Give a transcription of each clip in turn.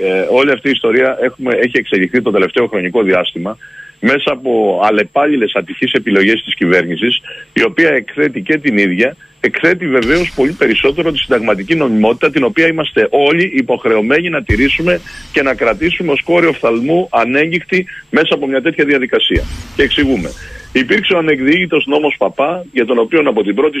ε, όλη αυτή η ιστορία έχουμε, έχει εξελιχθεί το τελευταίο χρονικό διάστημα μέσα από αλλεπάλληλες ατυχείς επιλογές της κυβέρνησης, η οποία εκθέτει και την ίδια, εκθέτει βεβαίως πολύ περισσότερο τη συνταγματική νομιμότητα, την οποία είμαστε όλοι υποχρεωμένοι να τηρήσουμε και να κρατήσουμε ως κόριο οφθαλμού ανέγκυχτη μέσα από μια τέτοια διαδικασία. Και εξηγούμε. Υπήρξε ο ανεκδίκητος νόμος Παπά, για τον οποίο από την πρώτη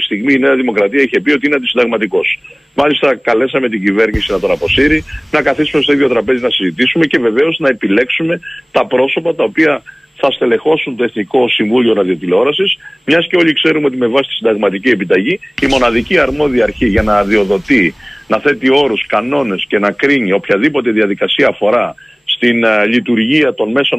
στιγμή η Νέα Δημοκρατία είχε πει ότι είναι αντισυνταγματικός. Μάλιστα, καλέσαμε την κυβέρνηση να τον αποσύρει, να καθίσουμε στο ίδιο τραπέζι να συζητήσουμε και βεβαίως να επιλέξουμε τα πρόσωπα τα οποία θα στελεχώσουν το Εθνικό Συμβούλιο Ραδιοτηλεόρασης, μιας και όλοι ξέρουμε ότι με βάση τη συνταγματική επιταγή η μοναδική αρμόδια αρχή για να αδειοδοτεί, να θέτει όρους, κανόνες και να κρίνει οποιαδήποτε διαδικασία αφορά στην uh, λειτουργία των μέσων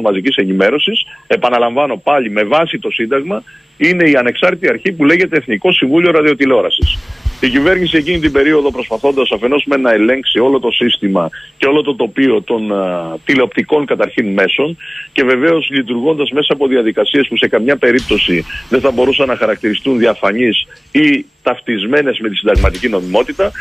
μαζικής ενημέρωσης, επαναλαμβάνω πάλι με βάση το Σύνταγμα, είναι η ανεξάρτητη αρχή που λέγεται Εθνικό Συμβούλιο Ραδιοτηλεόρασης. Η κυβέρνηση εκείνη την περίοδο προσπαθώντας αφενός με να ελέγξει όλο το σύστημα και όλο το τοπίο των uh, τηλεοπτικών καταρχήν μέσων και βεβαίως λειτουργώντας μέσα από διαδικασίες που σε καμιά περίπτωση δεν θα μπορούσαν να χαρακτηριστούν διαφανείς ή ταυτισμένες με τη συνταγματική νομιμότητα,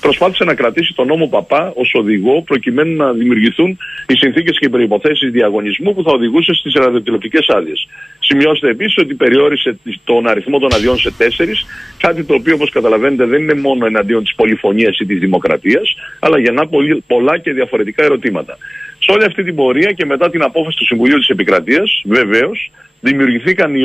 προσπάθησε να κρατήσει τον νόμο Παπά ως οδηγό προκειμένου να δημιουργηθούν οι συνθήκες και οι προποθέσει διαγωνισμού που θα οδηγούσε στις ραδιοτηλεοπτικές άδειες. Σημειώστε επίσης ότι περιόρισε τον αριθμό των αδειών σε τέσσερις, κάτι το οποίο όπως καταλαβαίνετε δεν είναι μόνο εναντίον της πολυφωνίας ή της δημοκρατίας, αλλά γεννά πολλά και διαφορετικά ερωτήματα. Σε όλη αυτή την πορεία και μετά την απόφαση του Συμβουλίου της Επικρατείας, βεβαίως, δημιουργηθήκαν οι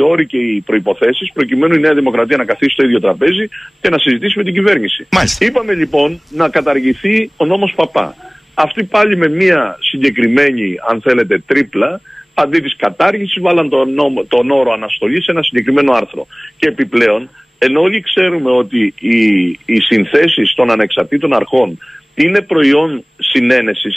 όροι και οι προποθέσει προκειμένου η Νέα Δημοκρατία να καθίσει στο ίδιο τραπέζι και να συζητήσει με την κυβέρνηση. Μάλιστα. Είπαμε λοιπόν να καταργηθεί ο νόμος Παπά. Αυτή πάλι με μια συγκεκριμένη, αν θέλετε, τρίπλα, αντί της κατάργησης, βάλαν τον, νόμο, τον όρο αναστολής σε ένα συγκεκριμένο άρθρο. Και επιπλέον, ενώ όλοι ξέρουμε ότι οι, οι συνθέσεις των ανεξαρτήτων αρχών είναι προϊόν συνένεσης,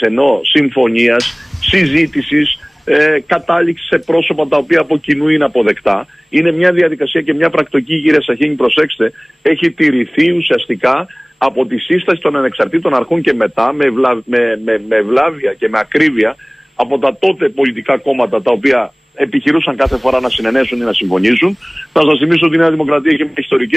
ενώ συμφωνίας, συζήτησης, ε, κατάληξης σε πρόσωπα τα οποία από κοινού είναι αποδεκτά. Είναι μια διαδικασία και μια πρακτική, κύριε Σαχίνη, προσέξτε, έχει τηρηθεί ουσιαστικά από τη σύσταση των ανεξαρτήτων αρχών και μετά με, με, με, με βλάβια και με ακρίβεια από τα τότε πολιτικά κόμματα τα οποία επιχειρούσαν κάθε φορά να συνενέσουν ή να συμφωνήσουν. Θα σας θυμίσω ότι η Νέα Δημοκρατία είχε μια ιστορική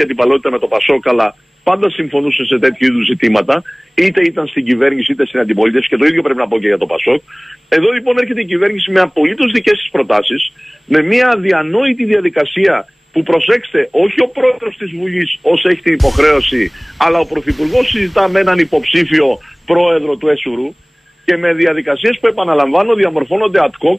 αντιπαλότητα με το Πασόκ, αλλά πάντα συμφωνούσε σε τέτοιου είδους ζητήματα, είτε ήταν στην κυβέρνηση είτε στην αντιπολίτευση, και το ίδιο πρέπει να πω και για το Πασόκ. Εδώ λοιπόν έρχεται η κυβέρνηση με απολύτως δικές της προτάσεις, με μια αδιανόητη διαδικασία που προσέξτε, όχι ο πρόεδρος της Βουλής όσο έχει την υποχρέωση, αλλά ο Πρωθυπουργός συζητά με έναν υποψήφιο πρόεδρο του ΕΣΟΥΡΟΥ και με διαδικασίες που επαναλαμβάνω διαμορφώνονται ad hoc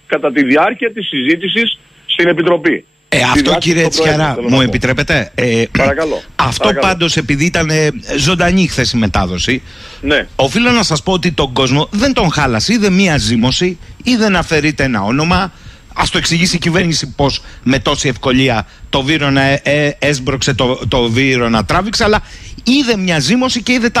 κατά τη διάρκεια της συζήτησης στην Επιτροπή. Ε, αυτό κύριε Τσιαρά, μου επιτρέπετε; Ε, παρακαλώ. Αυτό παρακαλώ. πάντως επειδή ήταν ε, ζωντανή χθες η μετάδοση, ναι. οφείλω να σας πω ότι τον κόσμο δεν τον χάλασε είδε μία ζήμωση ή δεν αφαιρείται ένα όνομα Α το εξηγήσει η κυβέρνηση πώς με τόση ευκολία το Βύρονα ε, ε, έσπρωξε το, το Βύρονα τράβηξε, αλλά είδε μια ζήμωση και είδε τα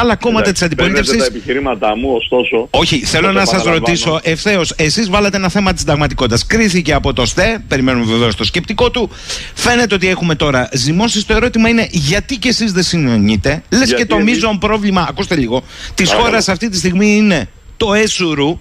άλλα κόμματα της αντιπολίτευσης. τα επιχειρήματά μου, ωστόσο. Όχι, θέλω να σας ρωτήσω ευθέως. Εσείς βάλατε ένα θέμα της συνταγματικότητας. Κρίθηκε από το ΣΤΕ, περιμένουμε βεβαίως το σκεπτικό του. Φαίνεται ότι έχουμε τώρα ζυμώσεις. Το ερώτημα είναι γιατί και εσείς δεν συνεννοείτε. Λες και το μείζον πρόβλημα, ακούστε λίγο, της χώρας αυτή τη στιγμή είναι το ΕΣΟΥΡΟΥ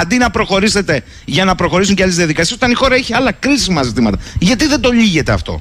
αντί να προχωρήσετε για να προχωρήσουν και άλλες διαδικασίες, όταν η χώρα έχει άλλα κρίσιμα ζητήματα. Γιατί δεν το λύγετε αυτό;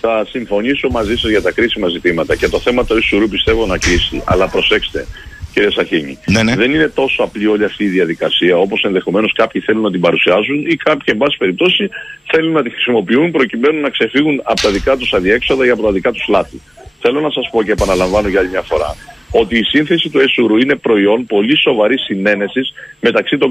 Θα συμφωνήσω μαζί σας για τα κρίσιμα ζητήματα και το θέμα του Ισουρού πιστεύω να κλείσει. Αλλά προσέξτε, κύριε Σαχίνη, ναι, ναι. δεν είναι τόσο απλή όλη αυτή η διαδικασία όπως ενδεχομένως κάποιοι θέλουν να την παρουσιάζουν ή κάποιοι, εν πάση περιπτώσει, θέλουν να τη χρησιμοποιούν προκειμένου να ξεφύγουν από τα δικά τους αδιέξοδα ή από τα δικά τους λάθη. Θέλω να σας πω και επαναλαμβάνω για άλλη μια φορά ότι η σύνθεση του ΕΣΟΥΡΟΥ είναι προϊόν πολύ σοβαρής συνένεσης μεταξύ των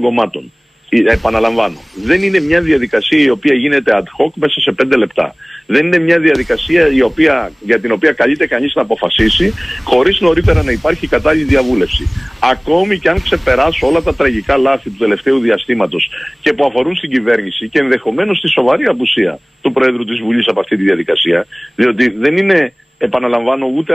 κομμάτων. Επαναλαμβάνω, δεν είναι μια διαδικασία η οποία γίνεται ad hoc μέσα σε πέντε λεπτά. Δεν είναι μια διαδικασία η οποία, για την οποία καλείται κανείς να αποφασίσει χωρίς νωρίτερα να υπάρχει κατάλληλη διαβούλευση. Ακόμη και αν ξεπεράσω όλα τα τραγικά λάθη του τελευταίου διαστήματος και που αφορούν στην κυβέρνηση και ενδεχομένως τη σοβαρή απουσία του Πρόεδρου της Βουλής από αυτή τη διαδικασία, διότι δεν είναι επαναλαμβάνω, ούτε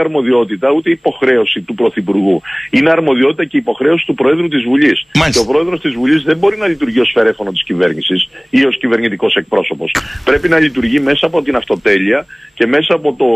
αρμοδιότητα ούτε υποχρέωση του Πρωθυπουργού. Είναι αρμοδιότητα και υποχρέωση του Προέδρου της Βουλής. Και ο Πρόεδρος της Βουλής δεν μπορεί να λειτουργεί ως φερέφωνο της κυβέρνησης ή ως κυβερνητικός εκπρόσωπος. Πρέπει να λειτουργεί μέσα από την αυτοτέλεια και μέσα από το,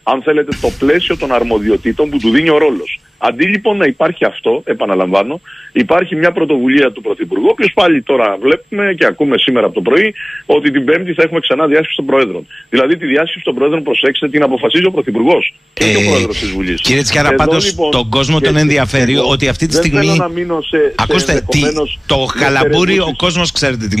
αν θέλετε, το πλαίσιο των αρμοδιοτήτων που του δίνει ο ρόλος. Αντί λοιπόν να υπάρχει αυτό, επαναλαμβάνω, υπάρχει μια πρωτοβουλία του Πρωθυπουργού, ο οποίος πάλι τώρα βλέπουμε και ακούμε σήμερα από το πρωί ότι την Πέμπτη θα έχουμε ξανά διάσκεψη των Προέδρων. Δηλαδή τη διάσκεψη των Προέδρων, προσέξτε, την αποφασίζει ο Πρωθυπουργός και ε, ο Πρόεδρος της Βουλής. Κύριε Τσιάρα, πάντως λοιπόν, τον κόσμο τον ενδιαφέρει εγώ, ότι αυτή τη στιγμή. Δεν θέλω να μείνω σε. Ακούστε, σε τι, το καλαμπούρι, ο κόσμος ξέρετε τι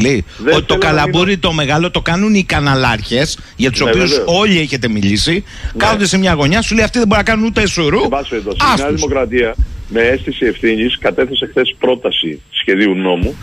λέει. ότι το καλαμπούρι το μεγάλο το κάνουν οι καναλάρχες, για τους ναι, οποίους όλοι έχετε μιλήσει. Ναι. Κάθονται σε μια γωνιά, σου λέει αυτοί δεν μπορούν να κάνουν ούτε σουρού. Η Νέα Δημοκρατία με αίσθηση ευθύνης κατέθεσε χθες πρόταση σχεδίου νόμου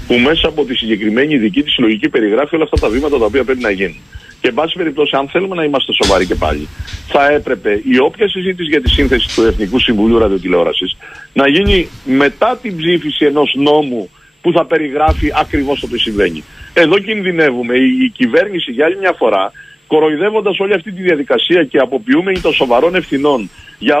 που μέσα από τη συγκεκριμένη δική της λογική περιγράφει όλα αυτά τα βήματα τα οποία πρέπει να γίνουν. Και εν πάση περιπτώσει, αν θέλουμε να είμαστε σοβαροί και πάλι, θα έπρεπε η όποια συζήτηση για τη σύνθεση του Εθνικού Συμβουλίου Ραδιοτηλεόρασης να γίνει μετά την ψήφιση ενός νόμου που θα περιγράφει ακριβώς το τι συμβαίνει. Εδώ κινδυνεύουμε η, η κυβέρνηση για άλλη μια φορά κοροϊδεύοντας όλη αυτή τη διαδικασία και αποποιούμενη των σοβαρών ευθυνών για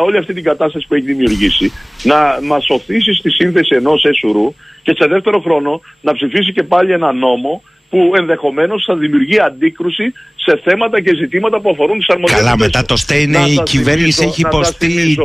όλη αυτή την κατάσταση που έχει δημιουργήσει, να μας οθήσεις στη σύνθεση ενός έσουρου και σε δεύτερο χρόνο να ψηφίσει και πάλι ένα νόμο που ενδεχομένως θα δημιουργεί αντίκρουση σε θέματα και ζητήματα που αφορούν τις αρμοδιότητες. Καλά, μετά το στέινε η κυβέρνηση έχει υποστεί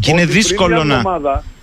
και είναι δύσκολο να.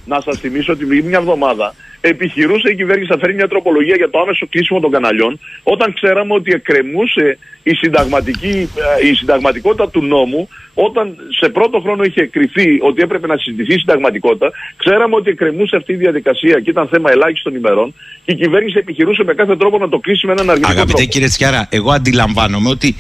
να σας θυμίσω ότι πριν μια εβδομάδα επιχειρούσε η κυβέρνηση να φέρει μια τροπολογία για το άμεσο κλείσιμο των καναλιών, όταν ξέραμε ότι εκκρεμούσε η, συνταγματική, ε, η συνταγματικότητα του νόμου, όταν σε πρώτο χρόνο είχε κρυθεί ότι έπρεπε να συζητηθεί η συνταγματικότητα, ξέραμε ότι εκκρεμούσε αυτή η διαδικασία και ήταν θέμα ελάχιστων ημερών και η κυβέρνηση επιχειρούσε με κάθε τρόπο να το κλείσει με έναν αρνητικό Αγαπητέ τρόπο. κύριε Τσιάρα, εγώ αντιλαμβάνομαι ότι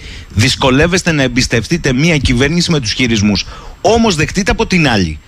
δυσκολεύεστε να εμπιστευτείτε μια κυβέρνηση με τους χειρισμούς. Όμως δεχτείτε από την άλλη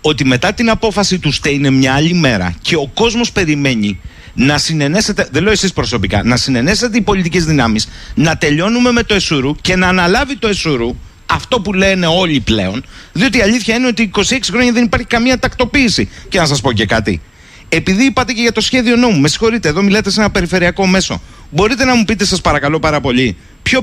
ότι μετά την απόφαση του ΣΤΕ είναι μια άλλη μέρα και ο κόσμος περιμένει να συνενέσετε, δεν λέω εσείς προσωπικά, να συνενέσετε οι πολιτικές δυνάμεις, να τελειώνουμε με το ΕΣΟΥΡΟΥ και να αναλάβει το ΕΣΟΥΡΟΥ αυτό που λένε όλοι πλέον, διότι η αλήθεια είναι ότι 26 χρόνια δεν υπάρχει καμία τακτοποίηση. Και να σας πω και κάτι. Επειδή είπατε και για το σχέδιο νόμου, με συγχωρείτε, εδώ μιλάτε σε ένα περιφερειακό μέσο. Μπορείτε να μου πείτε, σας παρακαλώ πάρα πολύ, ποιο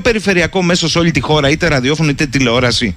περιφερειακό μέσο σε όλη τη χώρα, είτε ραδιόφωνο είτε τηλεόραση,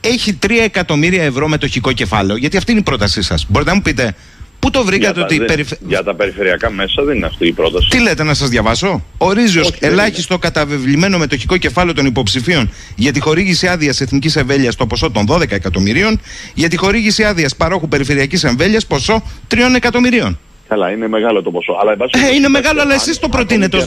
έχει 3 εκατομμύρια ευρώ μετοχικό κεφάλαιο, γιατί αυτή είναι η πρότασή σας. Μπορείτε να μου πείτε, πού το βρήκατε ότι. Δεν, Για τα περιφερειακά μέσα δεν είναι αυτή η πρόταση. Τι λέτε, να σας διαβάσω; Ορίζει ω ελάχιστο καταβεβλημένο μετοχικό κεφάλαιο των υποψηφίων για τη χορήγηση άδειας εθνικής εμβέλειας το ποσό των 12 εκατομμυρίων, για τη χορήγηση άδειας παρόχου περιφερειακής εμβέλειας ποσό 3 εκατομμυρίων. Καλά, είναι μεγάλο το ποσό. Αλλά, ε, είναι μεγάλο, αλλά εσείς το προτείνετε ως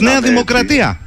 Νέα Δημοκρατία.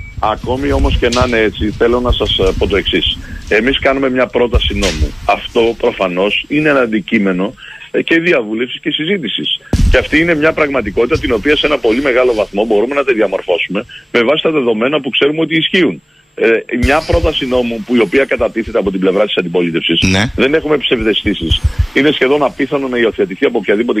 Ακόμη όμως και να είναι έτσι, θέλω να σας ε, πω το εξής. Εμείς κάνουμε μια πρόταση νόμου. Αυτό προφανώς είναι ένα αντικείμενο ε, και διαβούλευσης και συζήτησης. Και αυτή είναι μια πραγματικότητα την οποία σε ένα πολύ μεγάλο βαθμό μπορούμε να τη διαμορφώσουμε με βάση τα δεδομένα που ξέρουμε ότι ισχύουν ε, μια πρόταση νόμου που η οποία κατατίθεται από την πλευρά της αντιπολίτευσης. Ναι. Δεν έχουμε ψευδεστήσεις. Είναι σχεδόν απίθανο να υιοθετηθεί από οποιαδήποτε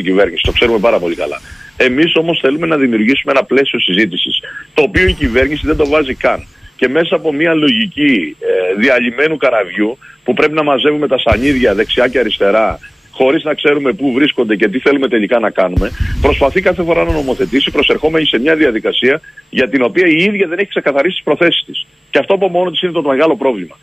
κυβέρνηση. Το ξέρουμε πάρα πολύ καλά. Εμείς όμως θέλουμε να δημιουργήσουμε ένα πλαίσιο συζήτησης, το οποίο η κυβέρνηση δεν το βάζει καν. Και μέσα από μια λογική ε, διαλυμένου καραβιού που πρέπει να μαζεύουμε τα σανίδια δεξιά και αριστερά χωρίς να ξέρουμε πού βρίσκονται και τι θέλουμε τελικά να κάνουμε, προσπαθεί κάθε φορά να νομοθετήσει προσερχόμενη σε μια διαδικασία για την οποία η ίδια δεν έχει ξεκαθαρίσει τις προθέσεις της. Και αυτό από μόνο της είναι το μεγάλο πρόβλημα.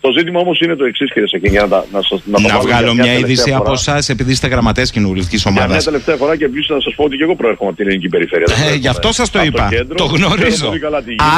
Το ζήτημα όμως είναι το εξής, κύριε Σεκίνη, να, να, να, να, να βγάλω μια, μια είδηση από εσάς, επειδή είστε γραμματέας κοινοβουλευτικής ομάδα. μια τελευταία φορά και επίσης να σας πω ότι και εγώ προέρχομαι από την ελληνική περιφέρεια. Ε, γι' αυτό σας το είπα. Το, κέντρο, το γνωρίζω.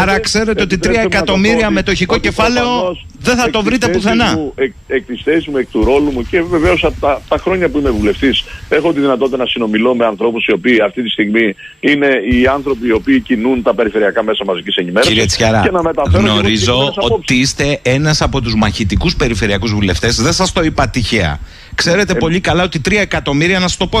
Άρα ξέρετε ότι 3 εκατομμύρια μετοχικό κεφάλαιο δεν θα το βρείτε πουθενά. Εκ, εκ τη θέση μου, εκ του ρόλου μου και βεβαίως από τα, τα χρόνια που είμαι βουλευτής, έχω τη δυνατότητα να συνομιλώ με ανθρώπους οι οποίοι αυτή τη στιγμή είναι οι άνθρωποι οι οποίοι κινούν τα περιφερειακά μέσα μαζικής ενημέρωσης. Κύριε Τσιαρά, γνωρίζω ότι είστε ένας από τους μαχητικούς περιφερειακούς βουλευτές. Δεν σας το είπα τυχαία. Ξέρετε ε, πολύ καλά ότι 3 εκατομμύρια, να σας το πω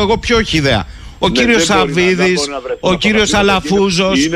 εγώ πιο ιδέα. Ο ναι, κύριος Σαββίδης, ο κύριος Αλαφούζος,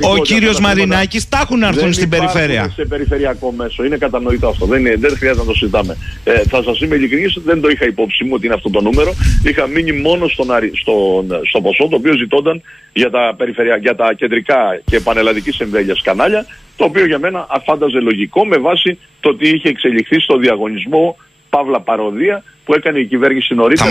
ο κύριος Μαρινάκης τα έχουν να έρθουν στην περιφέρεια. σε περιφερειακό μέσο. Είναι κατανοητό αυτό. Δεν, είναι, δεν χρειάζεται να το συζητάμε. Ε, θα σας είμαι ειλικρινής, δεν το είχα υπόψη μου ότι είναι αυτό το νούμερο. Είχα μείνει μόνο στον, στον, στο ποσό το οποίο ζητώνταν για τα, περιφερεια, για τα κεντρικά και πανελλαδικής εμβέλειας κανάλια. Το οποίο για μένα αφάνταζε λογικό με βάση το τι είχε εξελιχθεί στο διαγωνισμό παύλα παροδία που έκανε η κυβέρνηση νωρίτερα. Θα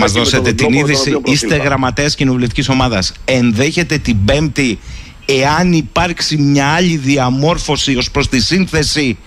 μας δώσετε την είδηση. Είστε γραμματέας κοινοβουλευτικής ομάδας. Ενδέχεται την Πέμπτη, εάν υπάρξει μια άλλη διαμόρφωση ως προς τη σύνθεση,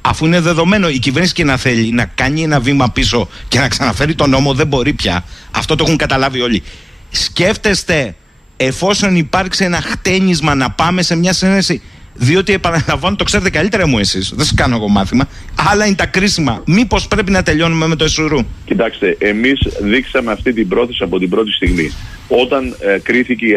αφού είναι δεδομένο η κυβέρνηση και να θέλει να κάνει ένα βήμα πίσω και να ξαναφέρει τον νόμο, δεν μπορεί πια. Αυτό το έχουν καταλάβει όλοι. Σκέφτεστε, εφόσον υπάρξει ένα χτένισμα, να πάμε σε μια συνένεση Διότι επαναλαμβάνω, το ξέρετε καλύτερα μου εσείς. Δεν σας κάνω εγώ μάθημα. Άλλα είναι τα κρίσιμα. Μήπως πρέπει να τελειώνουμε με το Εσουρού; Κοιτάξτε, εμείς δείξαμε αυτή την πρόθεση από την πρώτη στιγμή. Όταν ε, κρίθηκε η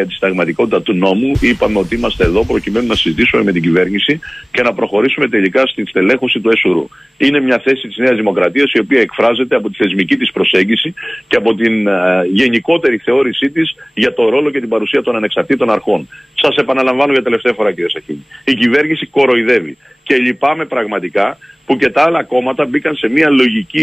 αντισταγματικότητα του νόμου, είπαμε ότι είμαστε εδώ προκειμένου να συζητήσουμε με την κυβέρνηση και να προχωρήσουμε τελικά στην στελέχωση του ΕΣΟΡΟΥ. Είναι μια θέση της Νέας Δημοκρατίας η οποία εκφράζεται από τη θεσμική της προσέγγιση και από την ε, γενικότερη θεώρησή της για το ρόλο και την παρουσία των ανεξαρτήτων αρχών. Σας επαναλαμβάνω για τελευταία φορά, κύριε Σαχίνη. Η κυβέρνηση κοροϊδεύει. Και λυπάμαι πραγματικά που και τα άλλα κόμματα μπήκαν σε μια λογική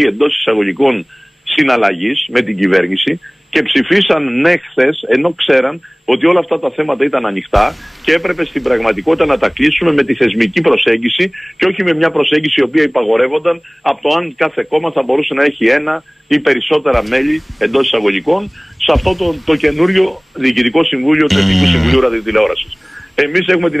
εντός εισαγωγικών συναλλαγής με την κυβέρνηση και ψηφίσαν ναι χθες, ενώ ξέραν ότι όλα αυτά τα θέματα ήταν ανοιχτά και έπρεπε στην πραγματικότητα να τα κλείσουμε με τη θεσμική προσέγγιση και όχι με μια προσέγγιση η οποία υπαγορεύονταν από το αν κάθε κόμμα θα μπορούσε να έχει ένα ή περισσότερα μέλη εντός εισαγωγικών σε αυτό το, το καινούριο Διοικητικό Συμβούλιο του Εθνικού Συμβουλίου Ραδιοτηλεόρασης. Εμείς έχουμε την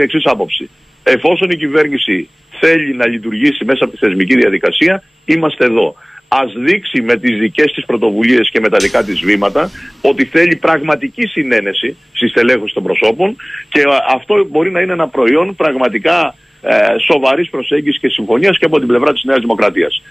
εξής άποψη. Εφόσον η κυβέρνηση θέλει να λειτουργήσει μέσα από τη θεσμική διαδικασία, είμαστε εδώ ας δείξει με τις δικές της πρωτοβουλίες και με τα δικά της βήματα ότι θέλει πραγματική συνένεση στη στελέχωση των προσώπων και αυτό μπορεί να είναι ένα προϊόν πραγματικά ε, σοβαρής προσέγγισης και συμφωνίας και από την πλευρά της Νέας Δημοκρατίας.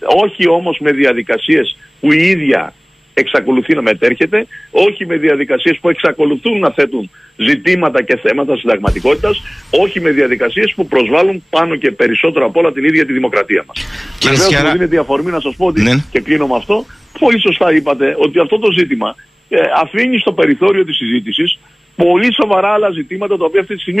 Όχι όμως με διαδικασίες που η ίδια εξακολουθεί να μετέρχεται, όχι με διαδικασίες που εξακολουθούν να θέτουν ζητήματα και θέματα συνταγματικότητας, όχι με διαδικασίες που προσβάλλουν πάνω και περισσότερο από όλα την ίδια τη δημοκρατία μας. Και Βεβαίως μου δίνεται η αφορμή να σας πω ότι, ναι. και κλείνω με αυτό, πολύ σωστά είπατε ότι αυτό το ζήτημα ε, αφήνει στο περιθώριο της συζήτησης πολύ σοβαρά άλλα ζητήματα τα οποία αυτή τη στιγμή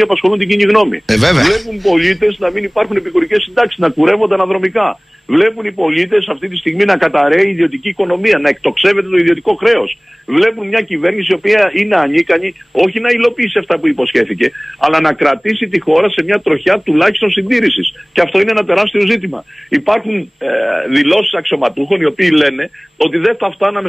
απασχολούν την κοινή γνώμη. Ε, Βλέπουν πολίτες να μην υπάρχουν επικουρικές συντάξεις, να κουρεύονται αναδρομικά Βλέπουν οι πολίτες αυτή τη στιγμή να καταραίει η ιδιωτική οικονομία, να εκτοξεύεται το ιδιωτικό χρέος. Βλέπουν μια κυβέρνηση η οποία είναι ανίκανη όχι να υλοποιήσει αυτά που υποσχέθηκε, αλλά να κρατήσει τη χώρα σε μια τροχιά τουλάχιστον συντήρησης. Και αυτό είναι ένα τεράστιο ζήτημα. Υπάρχουν ε, δηλώσεις αξιωματούχων οι οποίοι λένε ότι δεν θα φτάναμε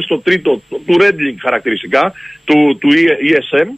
στο τρίτο του Redling χαρακτηριστικά, του, του ESM, ε,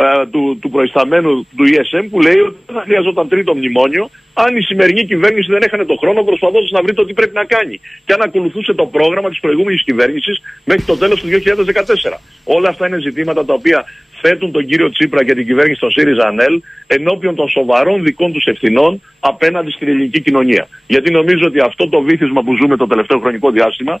του, του προϊσταμένου του ESM που λέει ότι δεν θα χρειαζόταν τρίτο μνημόνιο αν η σημερινή κυβέρνηση δεν έκανε τον χρόνο προσπαθώντας να βρει το τι πρέπει να κάνει και αν ακολουθούσε το πρόγραμμα της προηγούμενης κυβέρνησης μέχρι το τέλος του 2014. Όλα αυτά είναι ζητήματα τα οποία θέτουν τον κύριο Τσίπρα και την κυβέρνηση των ΣΥΡΙΖΑ ΑΝΕΛ ενώπιον των σοβαρών δικών τους ευθυνών απέναντι στην ελληνική κοινωνία. Γιατί νομίζω ότι αυτό το βήθισμα που ζούμε το τελευταίο χρονικό διάστημα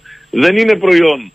δεν είναι προϊόν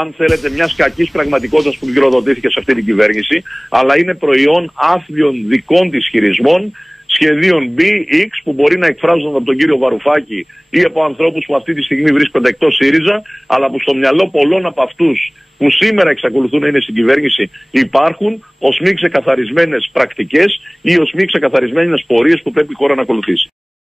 αν θέλετε, μιας κακής πραγματικότητας που γυροδοτήθηκε σε αυτή την κυβέρνηση, αλλά είναι προϊόν άθλιων δικών της χειρισμών, σχεδίων B, X, που μπορεί να εκφράζονται από τον κύριο Βαρουφάκη ή από ανθρώπους που αυτή τη στιγμή βρίσκονται εκτός ΣΥΡΙΖΑ, αλλά που στο μυαλό πολλών από αυτούς που σήμερα εξακολουθούν να είναι στην κυβέρνηση υπάρχουν ως μη ξεκαθαρισμένες πρακτικές ή ως μη ξεκαθαρισμένες πορείες που πρέπει η χώρα να ακολουθήσει.